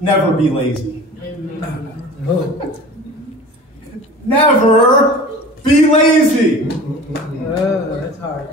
never be lazy. Mm-hmm. Oh. Never be lazy. Oh, that's hard.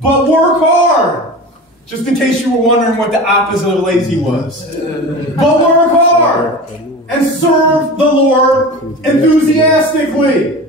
But work hard. Just in case you were wondering what the opposite of lazy was. But work hard and serve the Lord enthusiastically.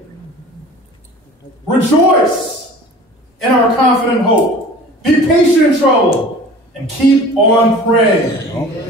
Rejoice in our confident hope. Be patient in trouble and keep on praying.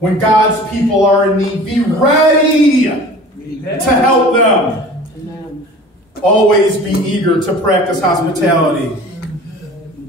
When God's people are in need, be ready to help them. Always be eager to practice hospitality.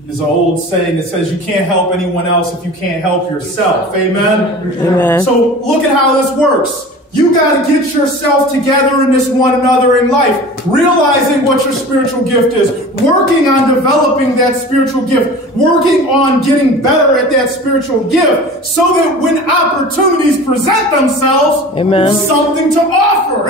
There's an old saying that says you can't help anyone else if you can't help yourself. Amen? Amen. So look at how this works. You got to get yourself together in this one another in life, realizing what your spiritual gift is, working on developing that spiritual gift, working on getting better at that spiritual gift, so that when opportunities present themselves, Amen. there's something to offer.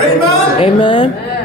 Amen? Amen.